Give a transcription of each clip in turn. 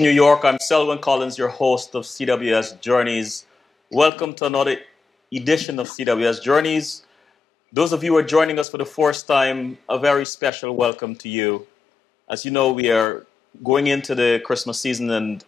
New York, I'm Selwyn Collins, your host of CWS Journeys. Welcome to another edition of CWS Journeys. Those of you who are joining us for the first time, a very special welcome to you. As you know, we are going into the Christmas season and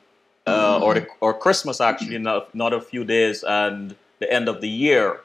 uh, or the, or Christmas actually, not, not a few days, and the end of the year.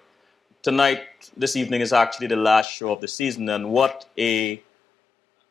Tonight, this evening is actually the last show of the season, and what a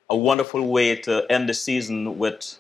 a wonderful way to end the season with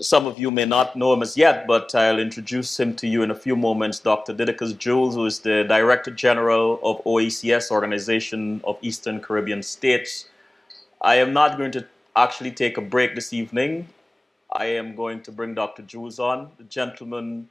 some of you may not know him as yet, but I'll introduce him to you in a few moments. Dr. Didacus Jules, who is the Director General of OECS, Organization of Eastern Caribbean States. I am not going to actually take a break this evening. I am going to bring Dr. Jules on. The gentleman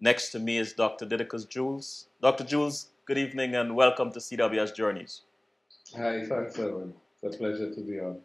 next to me is Dr. Didacus Jules. Dr. Jules, good evening and welcome to CWS Journeys. Hi, thanks, Evan. It's a pleasure to be on.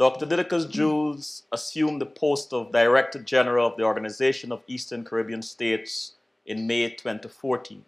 Dr. Didacus Jules assumed the post of Director General of the Organization of Eastern Caribbean States in May 2014.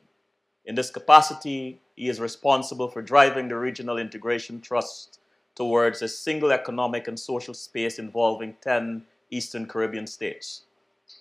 In this capacity, he is responsible for driving the Regional Integration Trust towards a single economic and social space involving 10 Eastern Caribbean states.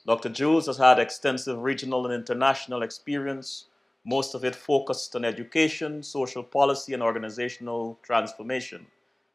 Dr. Jules has had extensive regional and international experience, most of it focused on education, social policy, and organizational transformation.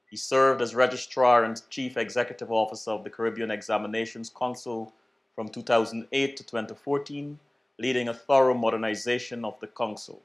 He served as Registrar and Chief Executive Officer of the Caribbean Examinations Council from 2008 to 2014, leading a thorough modernization of the council.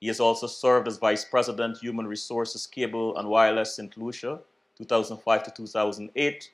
He has also served as Vice President, Human Resources, Cable and Wireless St. Lucia, 2005 to 2008,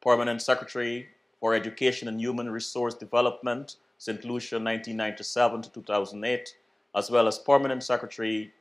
Permanent Secretary for Education and Human Resource Development, St. Lucia, 1997 to 2008, as well as Permanent Secretary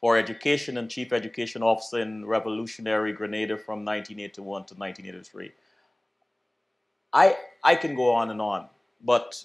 for Education and Chief Education Officer in Revolutionary Grenada from 1981 to 1983. I, I can go on and on, but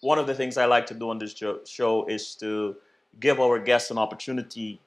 one of the things I like to do on this show is to give our guests an opportunity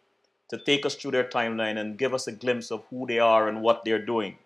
to take us through their timeline and give us a glimpse of who they are and what they're doing.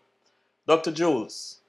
Dr. Jules,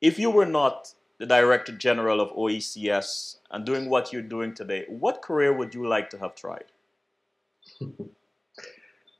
if you were not the Director General of OECS and doing what you're doing today, what career would you like to have tried?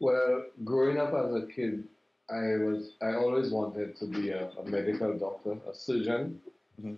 Well, growing up as a kid, I was I always wanted to be a, a medical doctor, a surgeon. Mm-hmm.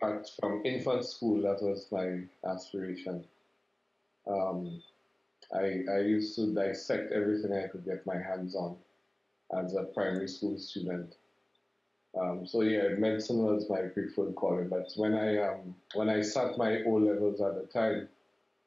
But from infant school, that was my aspiration. Um, I, I used to dissect everything I could get my hands on as a primary school student. Um, so yeah, medicine was my preferred calling. But when I um, when I sat my O levels at the time,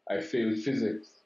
I failed physics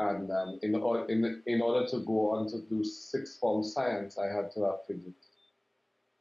and um, in, in, in order to go on to do sixth form science, I had to have physics.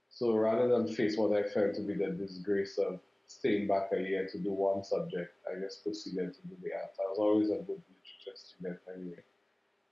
So rather than face what I felt to be the disgrace of staying back a year to do one subject, I just proceeded to do the arts. I was always a good literature student anyway.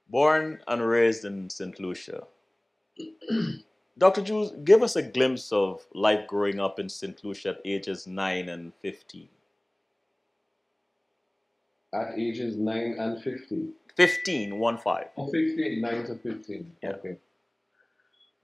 Born and raised in St. Lucia. Dr. Jules, give us a glimpse of life growing up in St. Lucia at ages 9 and 15 at ages 9 and 15? 15, 1 5. Oh, 15, 9 to 15. Yeah. Okay.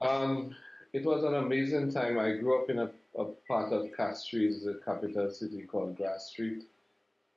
Um, it was an amazing time. I grew up in a, a part of Castries, the capital city called Grass Street.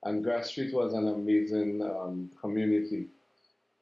And Grass Street was an amazing um, community.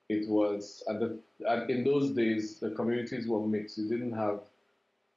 It was, at the, at, in those days, the communities were mixed. You didn't have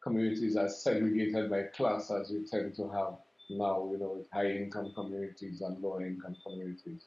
communities as segregated by class as you tend to have now, you know, with high income communities and low income communities.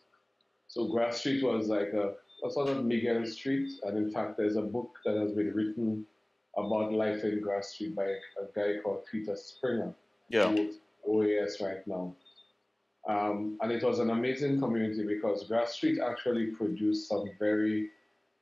So Grass Street was like a, a sort of Miguel Street, and in fact, there's a book that has been written about life in Grass Street by a guy called Peter Springer, yeah. who's OAS right now. Um, and it was an amazing community because Grass Street actually produced some very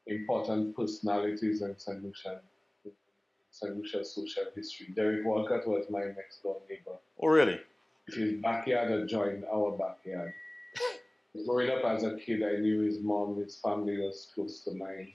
important personalities in St. Lucia, St. Lucia social history. Derek Walcott was my next door neighbor. Oh, really? His backyard adjoined our backyard. Growing up as a kid, I knew his mom, his family was close to mine.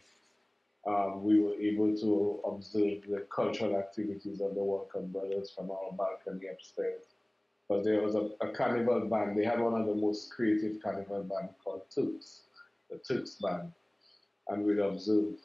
Um, we were able to observe the cultural activities of the Walcott brothers from our balcony upstairs. But there was a, a, carnival band. They had one of the most creative carnival bands called Turks, the Turks band. And we'd observe.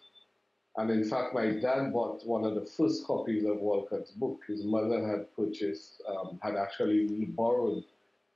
And in fact, my dad bought one of the first copies of Walcott's book. His mother had purchased, um, had actually borrowed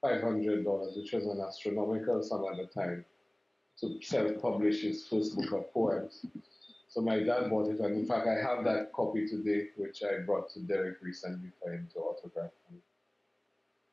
$500, which was an astronomical sum at the time, to self-publish his first book of poems. so my dad bought it, and in fact, I have that copy today, which I brought to Derek recently for him to autograph.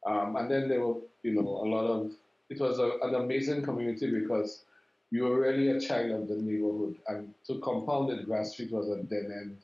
Um, and then there were, you know, a lot of. It was a, an amazing community because you were really a child of the neighborhood, and to compound it, Grass Street was a dead end.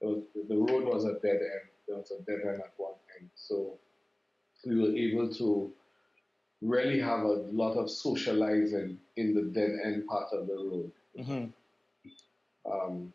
Was, the road was a dead end. There was a dead end at one end, so we were able to really have a lot of socializing in the dead end part of the road. Mm-hmm. Um,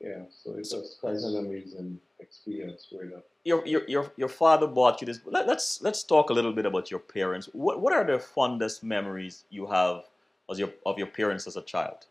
yeah, so it was quite an amazing experience growing up. Your, your, your, your father bought you this. Let, us let's talk a little bit about your parents. What, what are the fondest memories you have of your, of your parents as a child?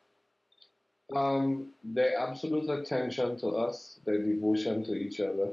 Um, their absolute attention to us, their devotion to each other,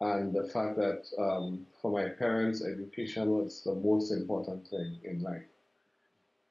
and the fact that um, for my parents, education was the most important thing in life.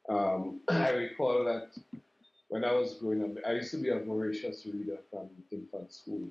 Um, I recall that when I was growing up, I used to be a voracious reader from infant school.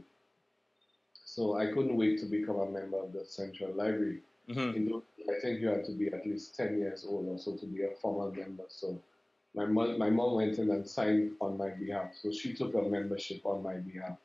So I couldn't wait to become a member of the Central Library. Mm-hmm. I think you had to be at least 10 years old or so to be a formal member. So my mom, my mom went in and signed on my behalf. So she took a membership on my behalf.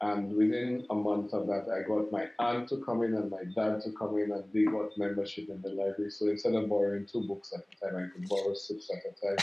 And within a month of that, I got my aunt to come in and my dad to come in, and they got membership in the library. So instead of borrowing two books at a time, I could borrow six at a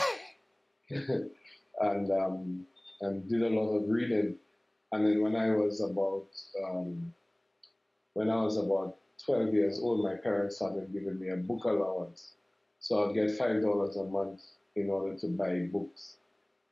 time, and um, and did a lot of reading. And then when I was about um, when I was about 12 years old, my parents started giving me a book allowance. So I'd get five dollars a month in order to buy books.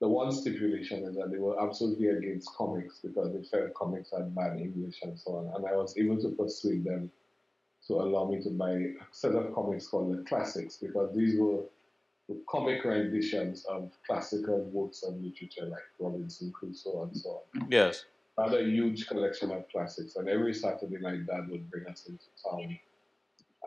The one stipulation is that they were absolutely against comics because they felt comics had bad English and so on. And I was able to persuade them to allow me to buy a set of comics called the classics because these were comic renditions of classical works of literature like Robinson Crusoe and so on. Yes. Had a huge collection of classics, and every Saturday night, Dad would bring us into town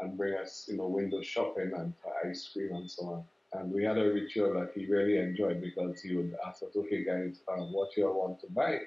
and bring us, you know, window shopping and ice cream and so on. And we had a ritual that he really enjoyed because he would ask us, okay, guys, um, what you want to buy?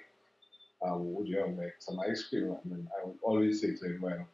Um, would you like some ice cream? And then I would always say to him, well,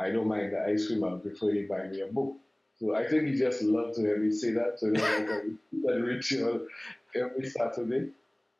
I don't mind the ice cream, I prefer you buy me a book. So I think he just loved to hear me say that. It was like a, ritual every Saturday.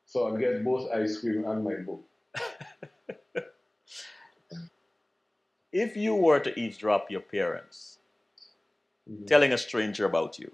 So I'd get both ice cream and my book. If you were to eavesdrop your parents, mm-hmm. telling a stranger about you,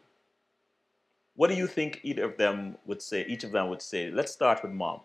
what do you think either of them would say? Each of them would say. Let's start with mom.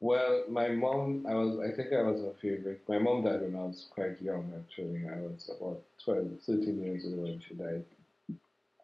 Well, my mom, I was, I think I was her favorite. My mom died when I was quite young, actually. I was about 12, 13 years old when she died.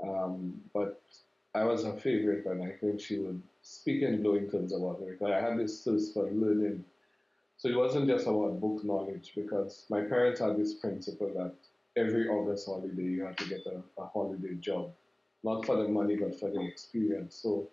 Um, but I was her favorite, and I think she would speak in glowing terms about me because I had this thirst for learning. So it wasn't just about book knowledge, because my parents had this principle that every August holiday you have to get a, a holiday job not for the money, but for the experience. So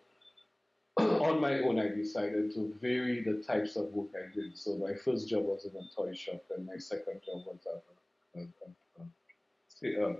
on my own, I decided to vary the types of work I did. So my first job was in a toy shop, and my second job was at a, a, a,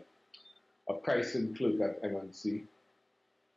a pricing clerk at M&C.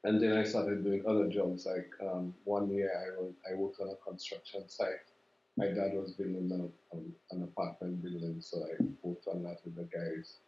And then I started doing other jobs. Like um, one year, I, was, I worked on a construction site. My dad was building a, um, an apartment building, so I worked on that with the guys.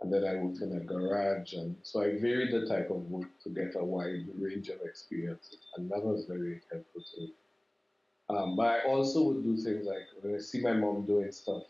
And then I worked in a garage. And so I varied the type of work to get a wide range of experiences. And that was very helpful to me. Um, but I also would do things like when I see my mom doing stuff.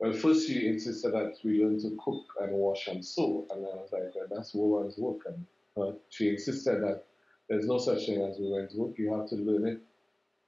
Well, first she insisted that we learn to cook and wash and sew. And I was like, well, that's woman's work. And uh, she insisted that there's no such thing as women's work. You have to learn it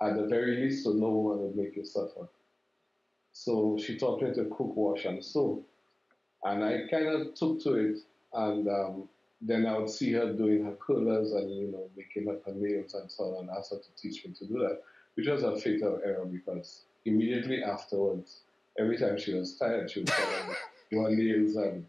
at the very least so no woman would make you suffer. So she taught me to cook, wash, and sew. And I kind of took to it, and um, then I would see her doing her colors and you know making up her nails and so on, and ask her to teach me to do that, which was a fatal error because immediately afterwards, every time she was tired, she would do her nails and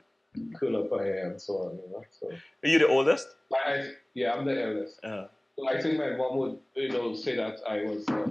curl up her hair and so on. You know, so. Are you the oldest? I, yeah, I'm the eldest. Uh-huh. So I think my mom would, you know, say that I was, uh,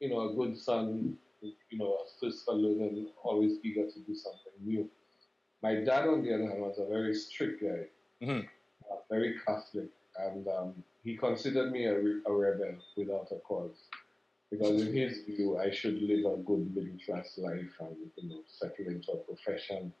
you know, a good son, you know, a for learning, always eager to do something new. My dad, on the other hand, was a very strict guy, mm-hmm. uh, very Catholic, and um, he considered me a, re- a, rebel without a cause. Because in his view, I should live a good middle class life and you know settle into a profession.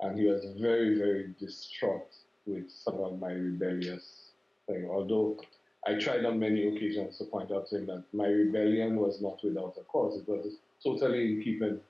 And he was very, very distraught with some of my rebellious thing. Although I tried on many occasions to point out to him that my rebellion was not without a cause. It was totally in keeping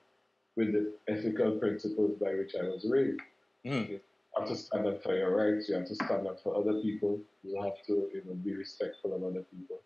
with the ethical principles by which I was raised. Mm. You have to stand up for your rights. You have to stand up for other people. You have to you know, be respectful of other people.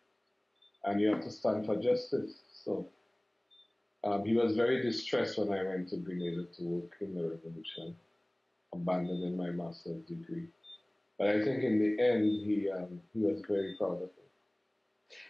And you have to stand for justice. So um, he was very distressed when I went to Grenada to work in the revolution, abandoning my master's degree. But I think in the end, he um, he was very proud of it.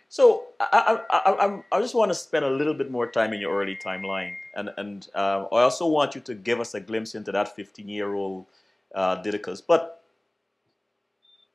So I, I, I, I, just want to spend a little bit more time in your early timeline, and and uh, I also want you to give us a glimpse into that 15 year old uh, Didacus. But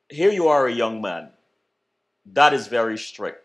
here you are, a young man. That is very strict.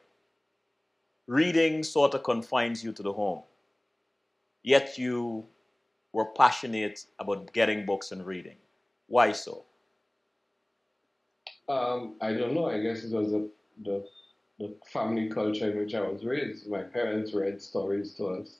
Reading sort of confines you to the home. Yet you were passionate about getting books and reading. Why so? Um, I don't know. I guess it was the, the, the family culture in which I was raised. My parents read stories to us.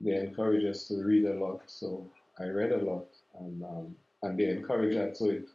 They encouraged us to read a lot, so I read a lot, and um, and they encouraged that. So it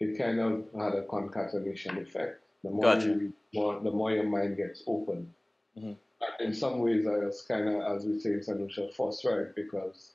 it kind of had a concatenation effect. The more gotcha. you read, more, the more your mind gets open. Mm-hmm. In some ways, I was kind of, as we say in St. Lucia, forced right because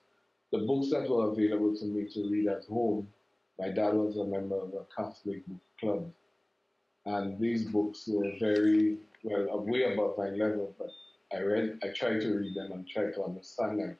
the books that were available to me to read at home my dad was a member of a Catholic book club, and these books were very well way above my level. But I read, I tried to read them and try to understand them.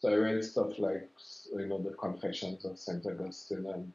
So I read stuff like you know the Confessions of Saint Augustine and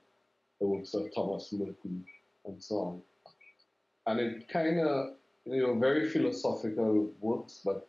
the works of Thomas Merton and so on. And it kind of you know very philosophical works, but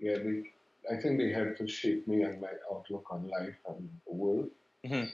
yeah, they, I think they helped to shape me and my outlook on life and the world. Mm-hmm.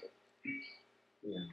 Yeah.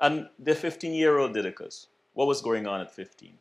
And the 15 year old Didacus, what was going on at 15?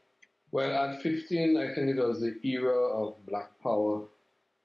Well, at 15, I think it was the era of Black Power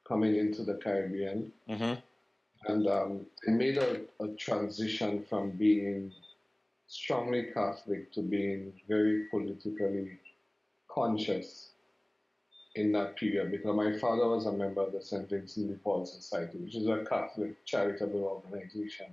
coming into the Caribbean. Mm-hmm. And um, it made a, a transition from being strongly Catholic to being very politically conscious in that period because my father was a member of the St. Vincent de Paul Society, which is a Catholic charitable organization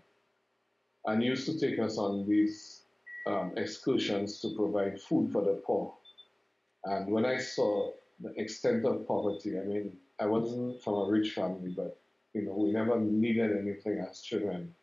and used to take us on these um, excursions to provide food for the poor. And when I saw the extent of poverty, I mean, I wasn't from a rich family, but you know, we never needed anything as children.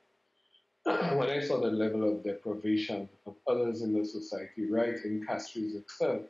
when I saw the level of deprivation of others in the society, right in Castries itself,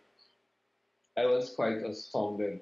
I was quite astounded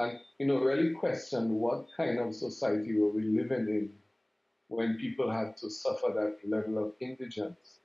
and you know really questioned what kind of society were we living in when people had to suffer that level of indigence.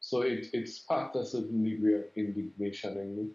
So it, it sparked a certain degree of indignation in me.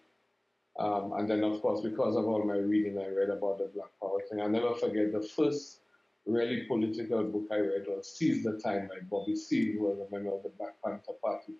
Um, and then, of course, because of all my reading, I read about the Black Power thing. I'll never forget the first really political book I read was Seize the Time by Bobby Seale, who was a member of the Black Panther Party.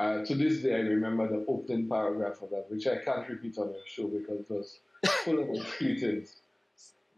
Uh, to this day, I remember the opening paragraph of that, which I can't repeat on your show because it was full of expletives.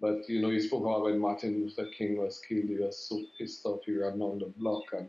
But you know, he spoke about when Martin Luther King was killed, he was so pissed off he ran down the block and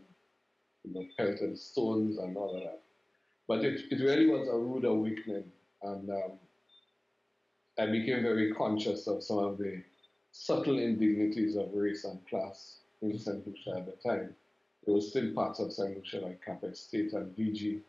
you know, pelted stones and all of that. But it, it really was a rude awakening, and um, I became very conscious of some of the subtle indignities of race and class in St. Lucia at the time. There were still parts of St. Lucia like Cap Estate and Vigie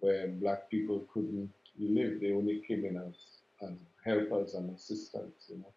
where black people couldn't live. They only came in as, as helpers and assistants, you know.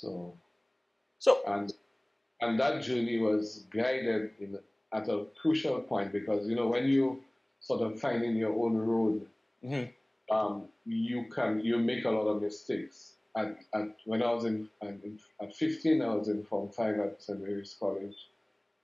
So, so and and that journey was guided in at a crucial point because you know when you sort of finding your own road, mm-hmm. um, you can you make a lot of mistakes. At, at when I was in, in at 15, I was in Form Five at St Mary's College,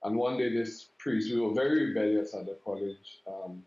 and one day this priest, we were very rebellious at the college. Um,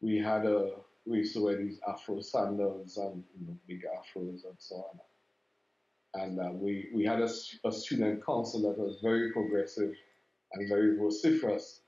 we had a we used to wear these Afro sandals and you know, big afros and so on. And uh, we, we had a, a, student council that was very progressive and very vociferous.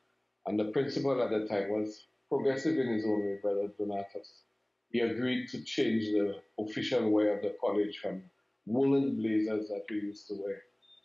And the principal at the time was progressive in his own way, Brother Donatus. He agreed to change the official wear of the college from woolen blazers that we used to wear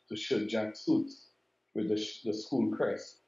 to shirt jack suits with the, the school crest.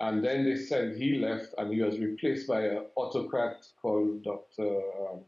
And then they said he left and he was replaced by an autocrat called Dr. Um,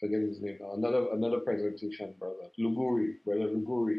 forget his name now, another another presentation, brother Luguri, brother Luguri.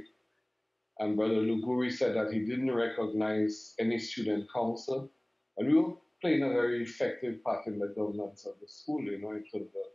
And brother Luguri said that he didn't recognize any student council. And we were playing a very effective part in the governance of the school, you know, in terms of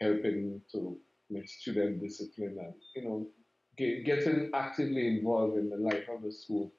helping to make student discipline and, you know, get, getting actively involved in the life of the school.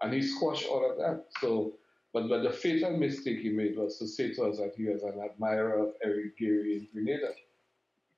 And he squashed all of that. So, but, but the fatal mistake he made was to say to us that he was an admirer of Eric Gairy in Grenada.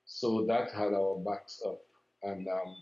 So that had our backs up. And um,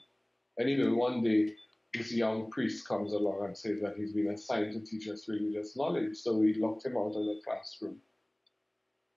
anyway, one day this young priest comes along and says that he's been assigned to teach us religious knowledge. So we locked him out of the classroom.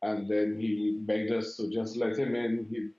And then he begged us to just let him in. He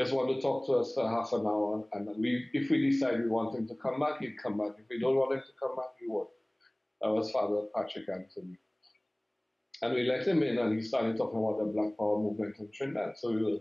just wanted to talk to us for half an hour. And we, if we decide we want him to come back, he'd come back. If we don't want him to come back, he won't. That was Father Patrick Anthony. And we let him in and he started talking about the Black Power movement in Trinidad. So we were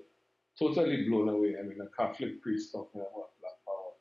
totally blown away. I mean, a Catholic priest talking about Black Power.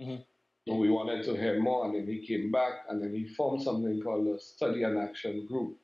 Mm-hmm. So we wanted to hear more, and then he came back, and then he formed something called a Study and Action Group,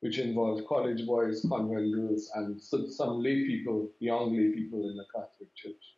which involved college boys, convent girls, and some lay people, young lay people in the Catholic Church,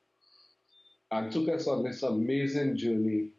and took us on this amazing journey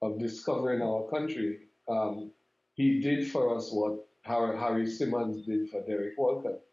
of discovering our country. Um, he did for us what Harry, Harry Simmons did for Derek Walcott.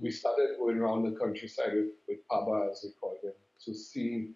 We started going around the countryside with, with Paba, as we call them, to see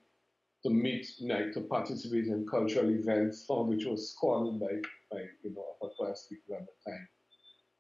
to meet, like to participate in cultural events, some of which was scorned by, by you know, upper class people at the time,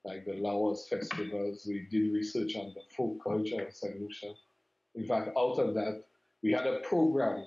like the Lawas festivals. We did research on the folk culture of St. Lucia. In fact, out of that, we had a program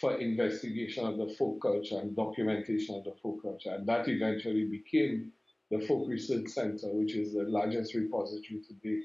for investigation of the folk culture and documentation of the folk culture, and that eventually became the Folk Research Center, which is the largest repository today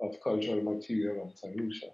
of cultural material St. Lucia.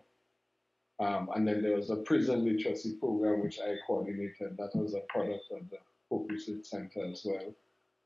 Um, and then there was a prison literacy program which I coordinated. That was a product of the Folk Research Center as well.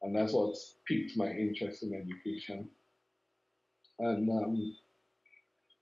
And that's what piqued my interest in education. And um,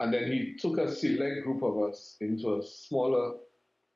and then he took a select group of us into a smaller,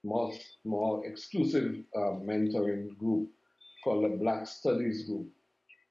more, more exclusive uh, mentoring group called the Black Studies Group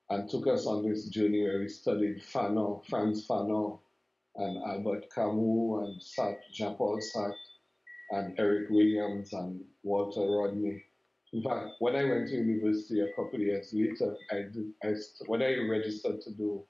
and took us on this journey where we studied Fanon, Frantz Fanon, and Albert Camus and Sartre, Jean-Paul Sartre and Eric Williams and Walter Rodney. In fact, when I went to university a couple of years later, I did, I, when I registered to do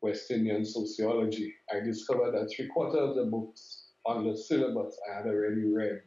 West Indian sociology, I discovered that three quarters of the books on the syllabus I had already read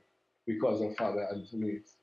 because of Father Anthony's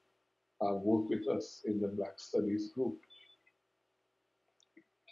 uh, work with us in the Black Studies group.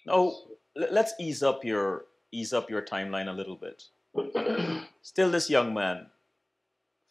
Oh, now, let's ease up your ease up your timeline a little bit. Still, this young man,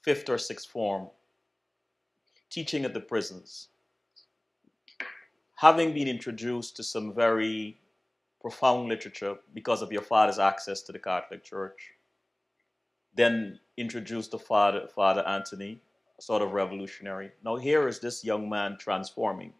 fifth or sixth form, teaching at the prisons, having been introduced to some very profound literature because of your father's access to the Catholic Church, then introduced to Father, Father Anthony, a sort of revolutionary. Now, here is this young man transforming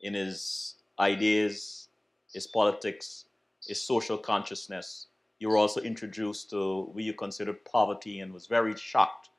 in his ideas, his politics, is social consciousness. You were also introduced to what you considered poverty and was very shocked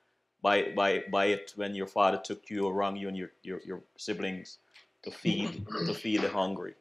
by, by, by it when your father took you around you and your, your, your siblings to feed, to feed the hungry.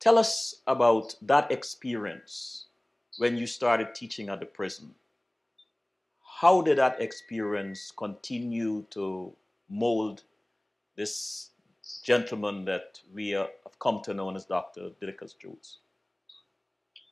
Tell us about that experience when you started teaching at the prison. How did that experience continue to mold this gentleman that we have come to know as Dr. Didacus Jules?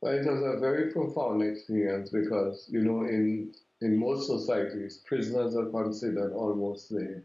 Well, it was a very profound experience because, you know, in in most societies, prisoners are considered almost the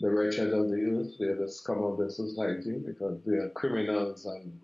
the wretched of the earth. They're the scum of the society because they are criminals and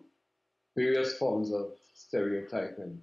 various forms of stereotyping.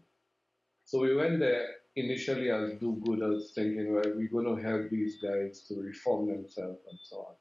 So we went there initially as do-gooders, thinking, well, we're going to help these guys to reform themselves and so on.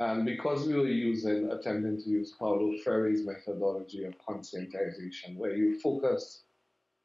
And because we were using, attempting to use Paulo Freire's methodology of conscientization, where you focus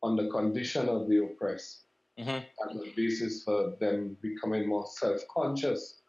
on the condition of the oppressed mm-hmm. as a basis for them becoming more self-conscious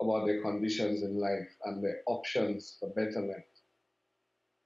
about their conditions in life and their options for betterment.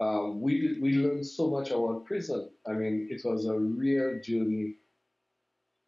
Um, we we learned so much about prison. I mean, it was a real journey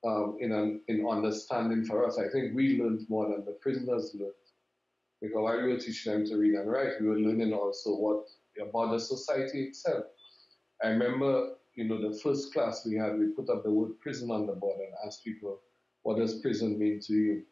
um, in an, in understanding for us. I think we learned more than the prisoners learned because we were teaching them to read and write, we were learning also what about the society itself. I remember, you know, the first class we had, we put up the word prison on the board and asked people, what does prison mean to you?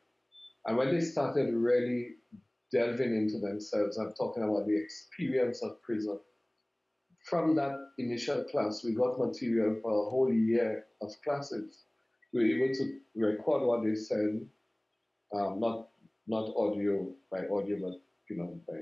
And when they started really delving into themselves I'm talking about the experience of prison, from that initial class, we got material for a whole year of classes. We were able to record what they said, um, not not audio by audio, but you know by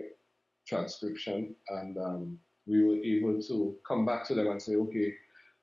transcription, and um, we were able to come back to them and say, okay,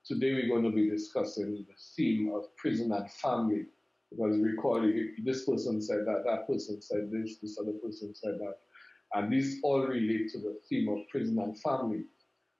today we're going to be discussing the theme of prison and family. Because recall, this person said that, that person said this, this other person said that. And these all relate to the theme of prison and family.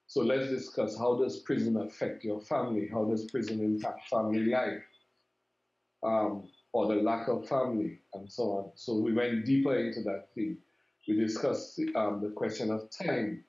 So let's discuss how does prison affect your family? How does prison impact family life? Um, or the lack of family, and so on. So we went deeper into that theme. We discussed um, the question of time.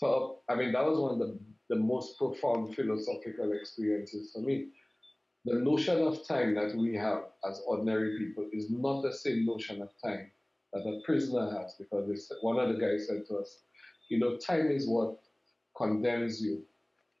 For, I mean, that was one of the, the most profound philosophical experiences for me. The notion of time that we have as ordinary people is not the same notion of time that a prisoner has, because one of the guys said to us, you know, time is what condemns you,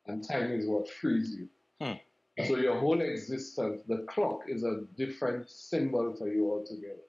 and time is what frees you. Hmm. So your whole existence, the clock is a different symbol for you altogether.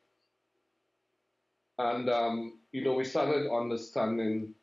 And um, you know, we started understanding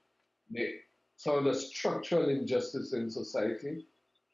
the some of the structural injustice in society.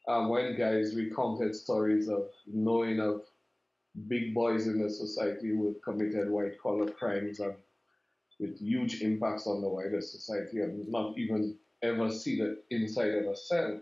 Um, when guys recounted stories of knowing of big boys in the society who had committed white collar crimes and with huge impacts on the wider society and not even ever see the inside of a cell.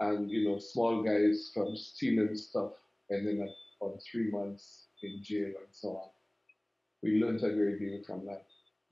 And you know, small guys from stealing stuff ending up on three months in jail and so on we learned a great deal from that.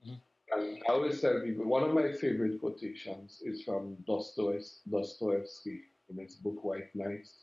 Mm-hmm. And I always tell people one of my favorite quotations is from Dostoevsky in his book White Nights,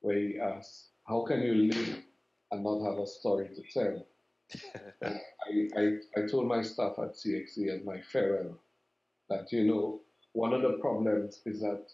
where he asks, How can you live and not have a story to tell? I, I, I told my staff at CXC as my farewell that, you know, one of the problems is that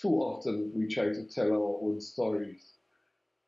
too often we try to tell our own stories.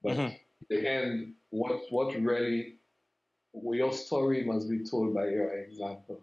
But mm-hmm. in the end, what, what really your story must be told by your example.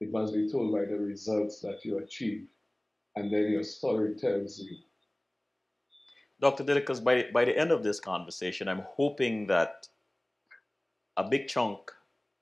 It must be told by the results that you achieve. And then your story tells you. Dr. Didacus, by, by the end of this conversation, I'm hoping that a big chunk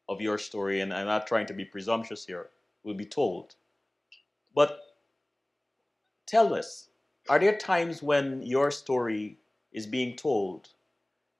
of your story, and I'm not trying to be presumptuous here, will be told. But tell us, are there times when your story is being told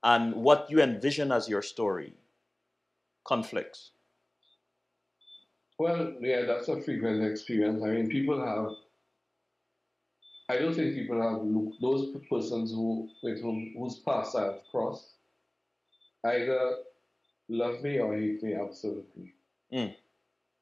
and what you envision as your story conflicts? Well, yeah, that's a frequent experience. I mean, people have. I don't think people have looked those persons who with whom whose paths I have crossed either love me or hate me absolutely, mm.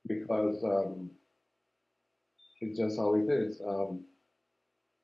because um, it's just how it is. Um,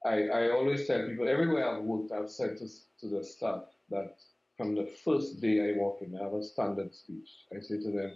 I I always tell people everywhere I've worked, I've said to to the staff that from the first day I walk in, I have a standard speech. I say to them,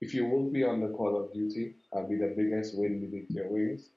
if you won't be on the call of duty, I'll be the biggest wind beneath your wings.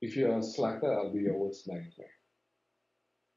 If you're a slacker, I'll be your worst nightmare.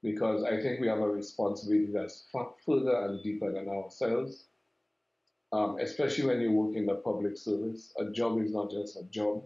Because I think we have a responsibility that's far further and deeper than ourselves. Um, especially when you work in the public service, a job is not just a job.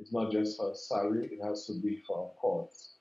It's not just for salary, it has to be for a cause.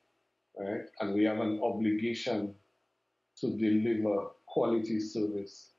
Right? And we have an obligation to deliver quality service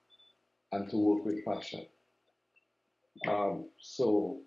and to work with passion. Um, so,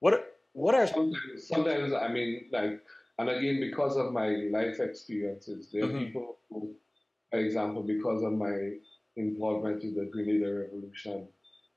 what what are sometimes, sometimes, I mean like, and again because of my life experiences, there are mm-hmm. people who, for example, because of my involvement in the Grenada Revolution,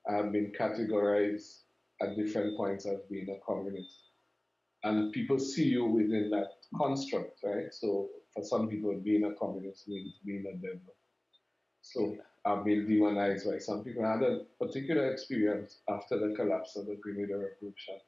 I have been categorized at different points as being a communist, and people see you within that construct, right? So for some people, being a communist means being a devil. So I've been demonized by some people. I had a particular experience after the collapse of the Grenada Revolution.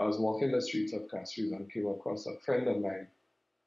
I was walking the streets of Castries and came across a friend of mine.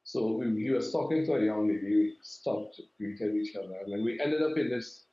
So we, he was talking to a young lady. We stopped, greeted each other, and then we ended up in this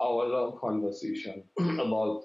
hour-long conversation about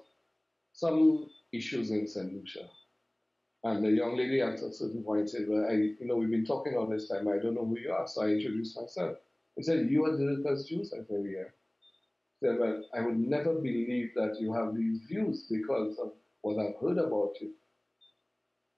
some issues in St. Lucia. And the young lady at a certain point said, Well, uh, I, you know, we've been talking all this time. I don't know who you are. So I introduced myself. He said, You are Didacus Jules? I said, Yeah. He said, Well, I would never believe that you have these views because of what I've heard about you.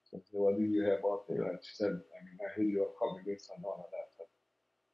So I said, What did you hear about me? And she said, I mean, I heard you're communist and all of that.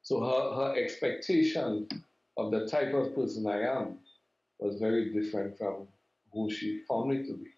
So her, her expectation of the type of person I am was very different from who she found me to be.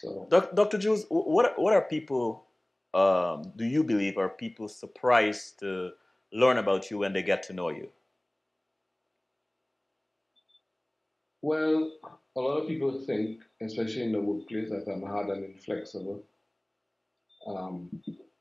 So, Dr. Jules, what what are people? Um, do you believe are people surprised to learn about you when they get to know you? Well, a lot of people think, especially in the workplace, that I'm hard and inflexible. Um,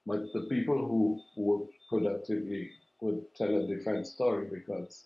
but the people who work productively would tell a different story because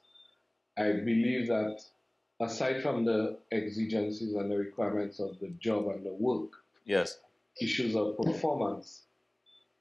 I believe that aside from the exigencies and the requirements of the job and the work, yes, issues of performance,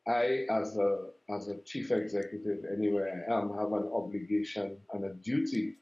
I, as a as a chief executive anywhere I am, have an obligation and a duty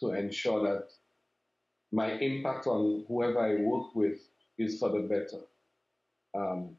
to ensure that my impact on whoever I work with is for the better. Um,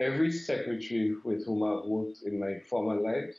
every secretary with whom I've worked in my former life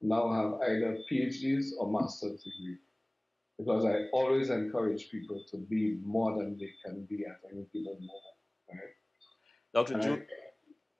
now have either PhDs or master's degree because I always encourage people to be more than they can be at any given moment. Right? Dr. Ju-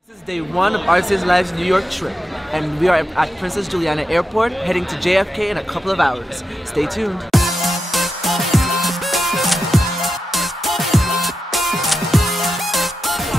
this is day one of Artist Live's New York trip, and we are at Princess Juliana Airport heading to JFK in a couple of hours. Stay tuned.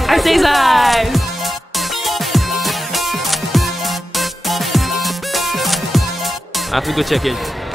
Artist Live! I have to go check in.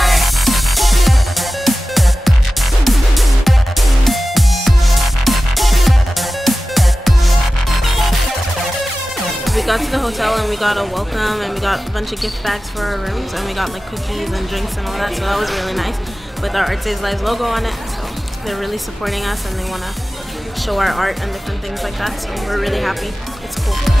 Gift bags for our rooms and we got like cookies and drinks and all that. So that was really nice with our Art Saves Lives logo on it. So they're really supporting us and they want to show our art and different things like that. So we're really happy. It's cool.